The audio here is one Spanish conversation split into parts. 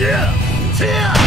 Yeah! Yeah!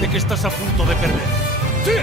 de que estás a punto de perder.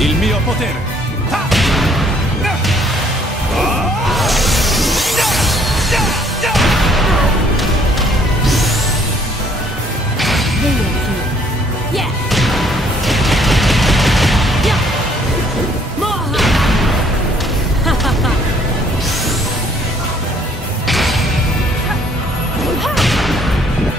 il mio potere.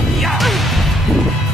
Yeah!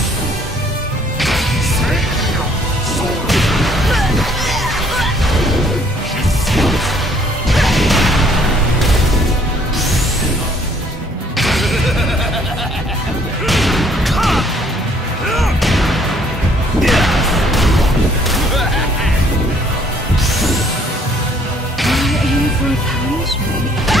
Punish me.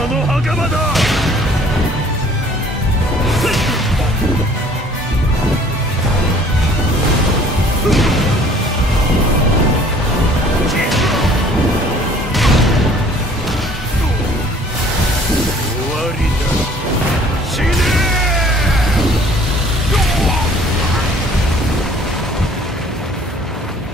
様の墓場だ